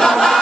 Ha ha ha!